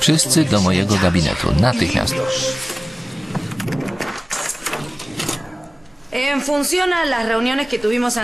Wszyscy do mojego gabinetu, natychmiast.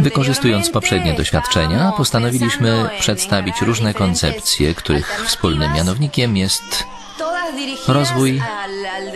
Wykorzystując poprzednie doświadczenia, postanowiliśmy przedstawić różne koncepcje, których wspólnym mianownikiem jest rozwój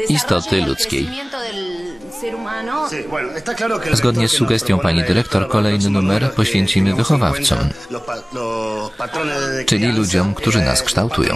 istoty ludzkiej. Zgodnie z sugestią pani dyrektor, kolejny numer poświęcimy wychowawcom, czyli ludziom, którzy nas kształtują.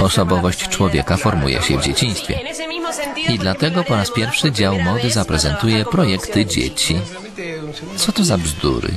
Osobowość człowieka formuje się w dzieciństwie. I dlatego po raz pierwszy dział mody zaprezentuje projekty dzieci. Co to za bzdury?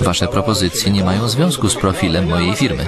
Wasze propozycje nie mają związku z profilem mojej firmy.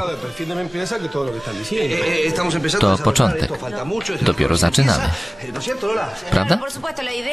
To początek. Dopiero zaczynamy. Prawda?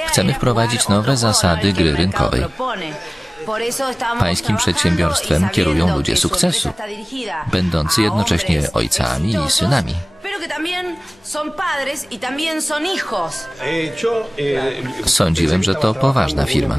Chcemy wprowadzić nowe zasady gry rynkowej. Pańskim przedsiębiorstwem kierują ludzie sukcesu, będący jednocześnie ojcami i synami. Sądziłem, że to poważna firma.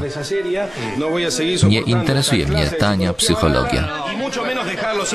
Nie interesuje mnie tania psychologia.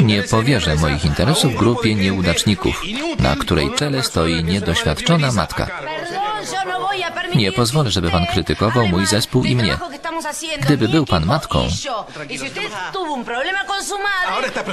Nie powierzę moich interesów grupie nieudaczników, na której czele stoi niedoświadczona matka. Nie pozwolę, żeby pan krytykował mój zespół i mnie. Gdyby był pan matką,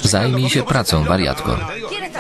zajmij się pracą, wariatko.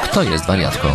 Kto jest wariatką?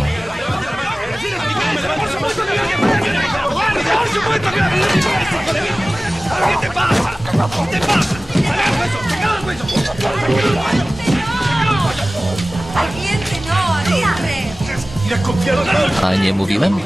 A nie mówiłem?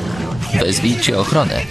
Wezwijcie ochronę.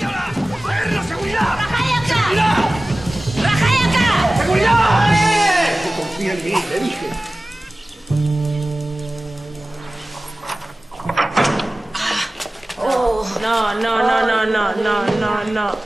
No, no, no, no, no, no, no, no.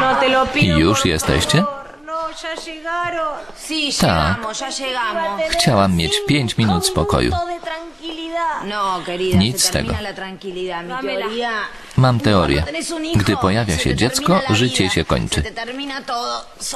No te lo pido. Już jesteście? Tak. Chciałam mieć pięć minut spokoju. Nic se z tego. Mam teorię. Gdy pojawia się dziecko, życie się kończy.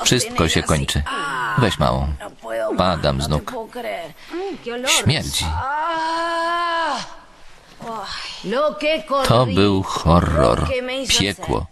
Wszystko się kończy. así. Weź małą. No Padam z no nóg. qué olor. Śmierdzi. Ah. To był horror. Piekło.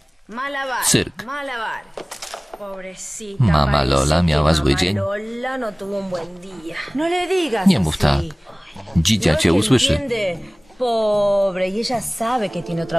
Cyrk. Mama Lola miała zły dzień. No. No Nie mów tak. Dzidzia cię usłyszy. y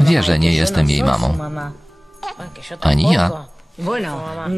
Wie, że y nie jestem no jej mamą. Ani ja.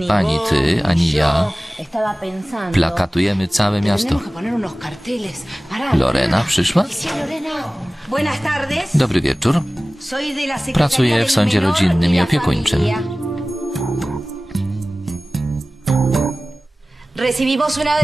Ani ty, ni ani ja. Plakatujemy całe miasto. Lorena przyszła? Dobry wieczór. Pracuję w sądzie Menor rodzinnym y i opiekuńczym.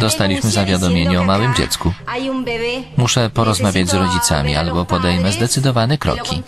Dostaliśmy zawiadomienie o małym dziecku. Muszę porozmawiać z rodzicami albo podejmę zdecydowane kroki.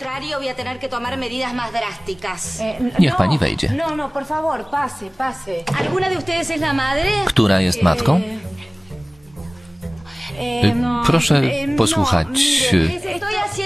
Eh, Niech no, pani wejdzie. No, no. Która jest matką? Eh, Y, no, Proszę eh, posłuchać. y,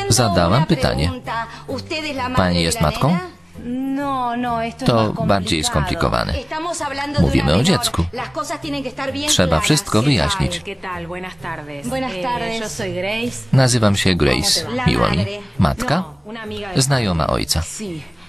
Zadałam pytanie. pregunta. ¿Usted es la madre Pani jest matką? No, no, To bardziej skomplikowane. Mówimy o dziecku. Trzeba wszystko wyjaśnić. Eh. Nazywam się Grace. Miło mi. Matka? No. Znajoma ojca.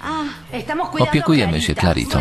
Ah, Opiekujemy się. Claritą.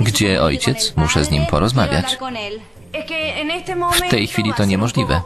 Gdzie ojciec? Muszę z nim porozmawiać. Momento tej chwili to niemożliwe.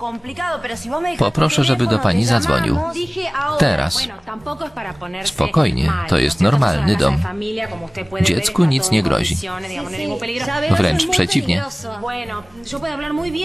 Poproszę, żeby do pani zadzwonił. ahora. Teraz. Spokojnie, to ¿no jest es cierto? normalny dom. Dziecku nic nie grozi. no Wręcz przeciwnie.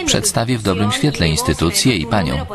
Przedstawię w dobrym tu świetle instytucję i panią.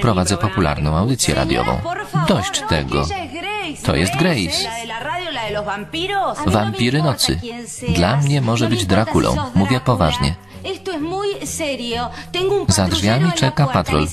Prowadzę popularną audycję radiową. Dość no, tego. Grace. To jest Grace. No me Wampiry nocy. Dla mnie może No być Drakulą. Mówię poważnie. Za drzwiami czeka patrol.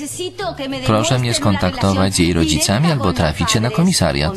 Proszę mnie skontaktować z jej rodzicami albo traficie na komisariat.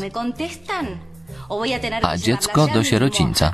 A dziecko do sierocińca.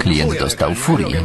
Klient dostał furię.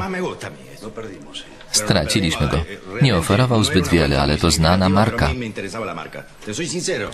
Straciliśmy go. Nie oferował zbyt wiele, ale to znana marka.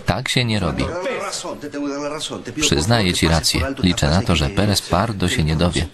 Tak się nie robi. Przyznaję ci rację. Liczę na to, że Perez Pardo się nie dowie.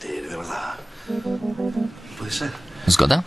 Zgoda?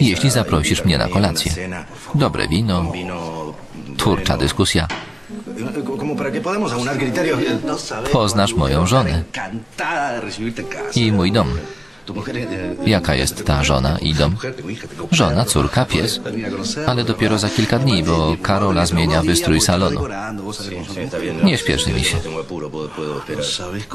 Jeśli zaprosisz mnie na kolację. Dobre wino, twórcza dyskusja. Poznasz moją żonę I mój dom. Jaka jest ta żona i dom? Żona, córka, pies. Ale dopiero za kilka dni, bo Karola zmienia wystrój salonu. Nie śpieszy mi się.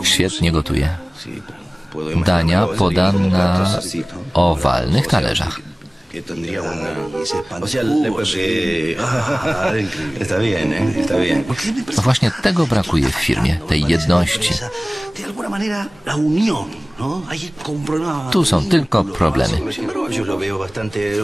Świetnie gotuje. Dania podam na owalnych talerzach. Właśnie tego brakuje w firmie, tej jedności. ¿No? Tu są tylko problemy.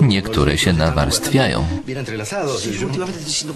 Niektóre się nawarstwiają.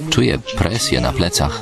Czuję presję na plecach.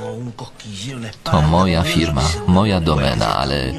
To moja firma, moja domena, ale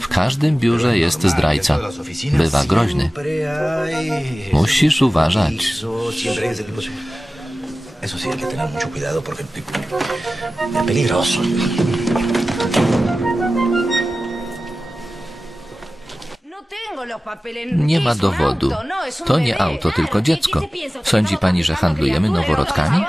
w każdym biurze jest zdrajca. Bywa groźny. Musisz uważać. Eso, sí, hay que tener mucho cuidado porque es peligroso. Nie ma dowodu. To nie auto, tylko dziecko. Sądzi pani, że handlujemy noworodkami?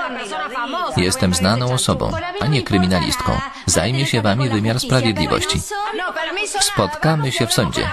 Jestem znaną osobą, a nie kryminalistką. Zajmie się wami wymiar sprawiedliwości. Spotkamy się w sądzie.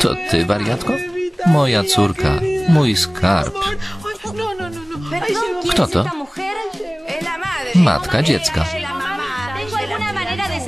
To ty, wariatko? Moja córka, mój skarb. Kto to? Matka dziecka.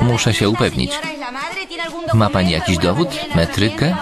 Muszę się upewnić. Ma pani jakiś dowód? Metrykę?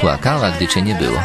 Płakała, gdy cię nie było.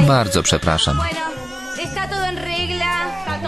Bardzo przepraszam.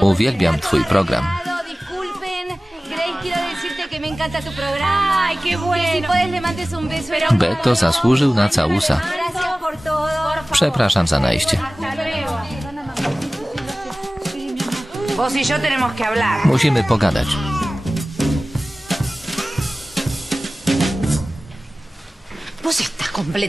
Uwielbiam twój program. Beto zasłużył na całusa. Przepraszam za najście. Vos y yo tenemos que hablar. Musimy pogadać.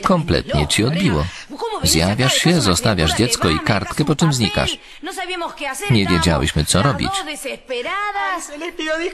Kompletnie ci odbiło. Zjawiasz się, zostawiasz dziecko i kartkę, po czym znikasz. Nie wiedziałyśmy, co robić.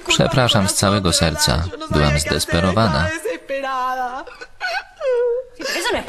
Przepraszam z całego serca. Byłam zdesperowana.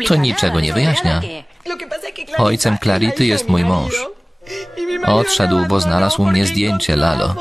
To niczego nie wyjaśnia. Ojcem Clarity jest mój mąż. Odszedł, bo znalazł u mnie zdjęcie Lalo.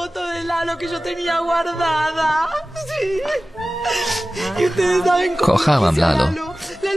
Kochałam Lalo.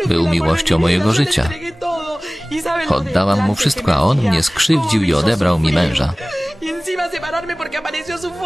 Był miłością mojego życia. Oddałam mu wszystko, a on mnie skrzywdził i odebrał mi męża.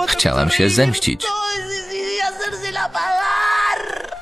Chciałam się zemścić.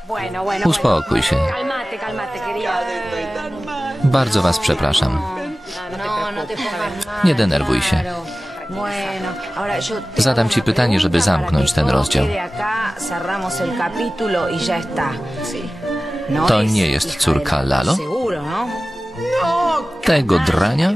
Bueno. Uspokój się. Querida. Bardzo was przepraszam. No, no te pongas mal. Nie denerwuj się. Zadam ci pytanie, żeby zamknąć ten rozdział. y. No To nie jest córka Lalo? No? Tego drania?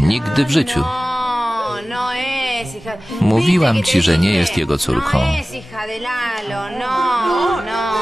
Nigdy w życiu. No, no. Mówiłam ¿Viste que ci, że nie jest jego córką. No no, no,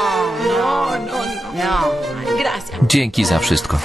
no, no, no. Dzięki za wszystko.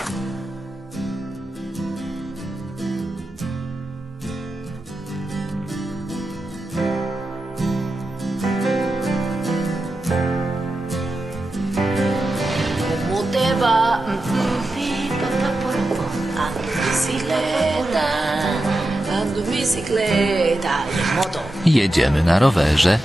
Jedziemy na rowerze.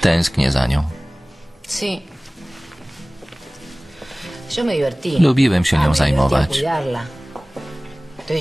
Tęsknię za nią. Lubiłem się nią zajmować.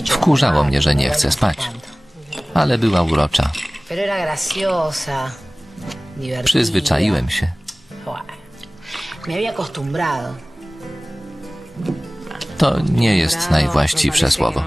Wkurzało mnie, że nie chcę spać. Ale była urocza. Przyzwyczaiłem się. To nie jest najwłaściwsze słowo.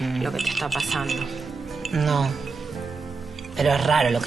Mm. No.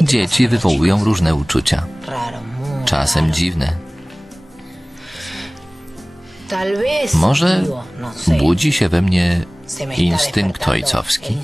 Dzieci wywołują różne uczucia, czasem dziwne. Może budzi się we mnie instynkt ojcowski.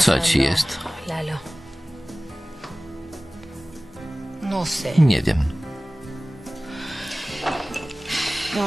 Co ci jest? Nie wiem.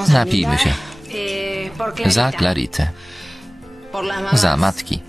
Napijmy się. Za Claritę. Za matki.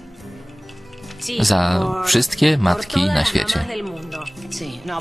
Za wszystkie matki na świecie.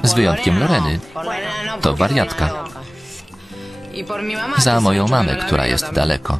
Z wyjątkiem Loreny. To wariatka. Za moją mamę, która jest daleko.